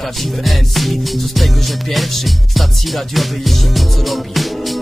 prawdziwy MC Co z tego, że pierwszy w stacji radiowej jeśli to co robi?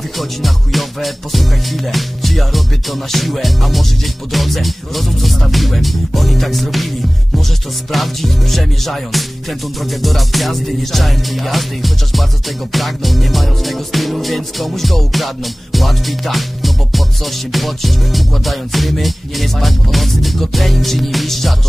Wychodzi na chujowe, posłuchaj chwilę Czy ja robię to na siłę, a może gdzieś po drodze Rozum zostawiłem, oni tak zrobili Możesz to sprawdzić, przemierzając Krętą drogę do rad gwiazdy, nie czają tej jazdy Chociaż bardzo tego pragną, nie mają swego stylu Więc komuś go ukradną, łatwiej tak No bo po co się pocić, układając rymy Nie spać po nocy, tylko trening czyni mistrza To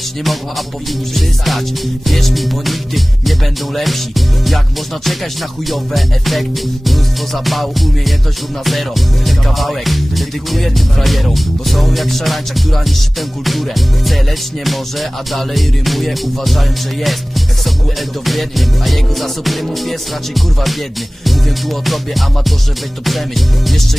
lecz nie mogą, a powinni przystać Wierz mi, bo nigdy nie będą lepsi. Jak można czekać na chujowe efekty? Mnóstwo zapału, umiejętność równa zero. Ten kawałek dedykuję tym frajerom Bo są jak szarańcza, która niszczy tę kulturę. Chce lecz nie może, a dalej rymuje Uważają, że jest jak soku Edo w Wiedniem A jego zasób rymów jest raczej kurwa biedny. Mówię tu o tobie, amatorze, weź to przemyśl. Jeszcze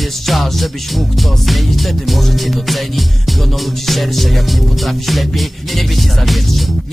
jest czas, żebyś mógł to zmienić. Wtedy może cię doceni. Grono ludzi szersze, jak nie potrafisz lepiej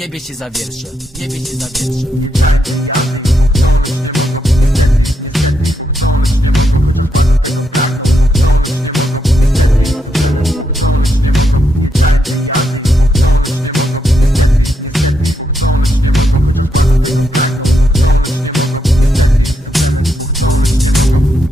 cię za wiersze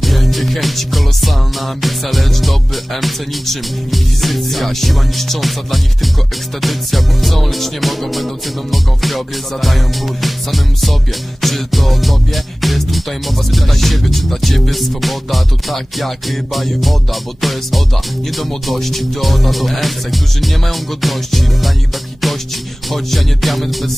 Wielkie chęci, kolosalna ambicja, lecz doby MC niczym Inkwizycja, siła niszcząca, dla nich tylko ekstadycja Bo chcą, lecz nie mogą, będąc jedną nogą w grobie Zadają ból samemu sobie, czy to tobie? Jest tutaj mowa, spytaj siebie, czy dla ciebie swoboda To tak jak ryba i woda, bo to jest oda Nie do młodości, to oda do MC Którzy nie mają godności, dla nich brak litości. Choć ja nie diament bez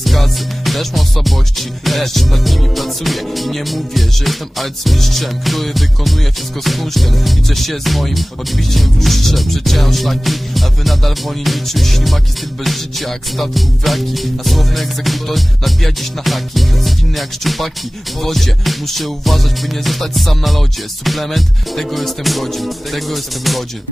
skazy, też mam słabości. Lecz nad nimi pracuję i nie mówię, że jestem arcmistrzem Który wykonuje wszystko kunsztem Liczę się z moim. Odbiciem w lustrze Przecieram szlaki, a wy nadal wolni niczym Ślimaki, styl bez życia, jak statku wraki. Na słowny egzekutor nabija dziś na haki. Zwinny jak szczupaki w wodzie. Muszę uważać, by nie zostać sam na lodzie. Suplement, tego jestem godzin, tego jestem godzin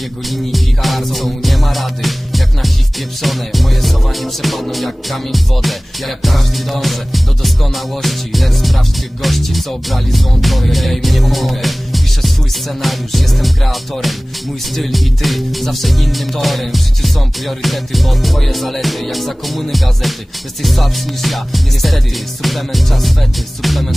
jego linijki harcą Nie ma rady, jak na HIV pieprzone Moje słowa nie przepadną jak kamień w wodę. Jak każdy dążę do doskonałości Lecz sprawdź tych gości, co obrali złą drogę. Ja im nie pomogę. Piszę swój scenariusz, jestem kreatorem. Mój styl i ty, zawsze innym torem. W życiu są priorytety, bo twoje zalety Jak za komuny gazety, jesteś słabszy niż ja Niestety, suplement czas fety Suplement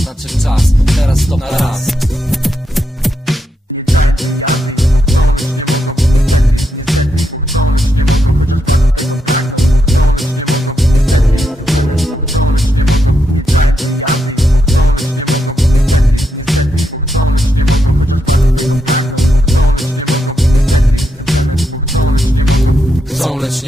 znaczy czas, teraz stop na raz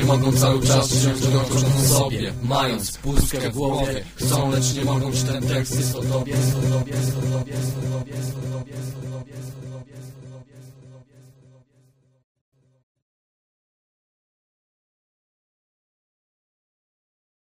nie mogą cały czas wziąć drogą sobie Mając pustkę w głowie Chcą, lecz nie mogą, czy ten tekst jest o tobie Jest o tobie, jest o tobie, jest o tobie, jest o tobie, jest o tobie, jest o tobie, jest o tobie